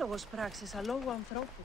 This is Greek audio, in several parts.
παράλογος πράξης αλόγου ανθρώπου.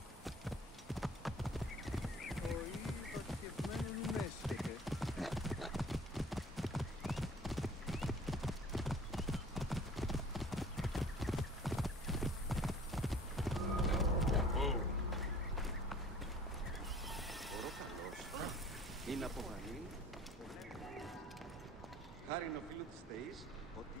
είναι οφείλω της ΤΕΙΣ ότι...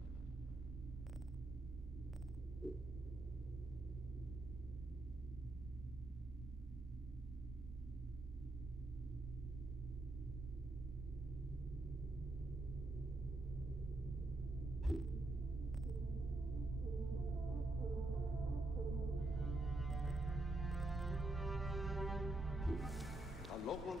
Thank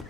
you.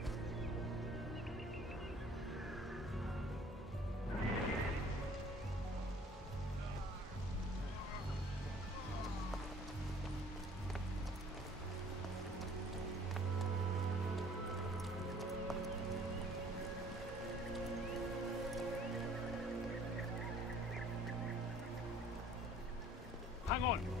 dragón.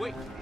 wait.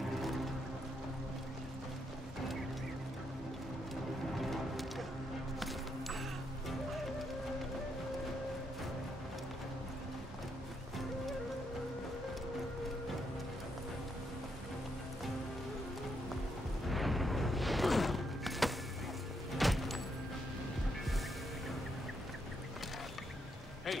Hey,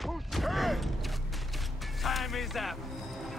Hey! time is up.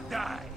Die.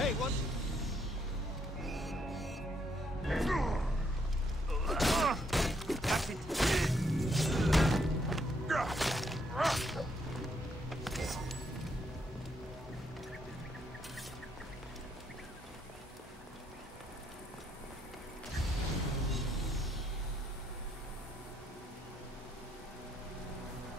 Hey, what's...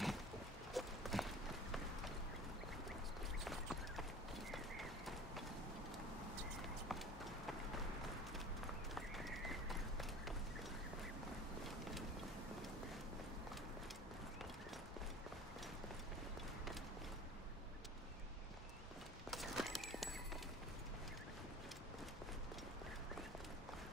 Okay.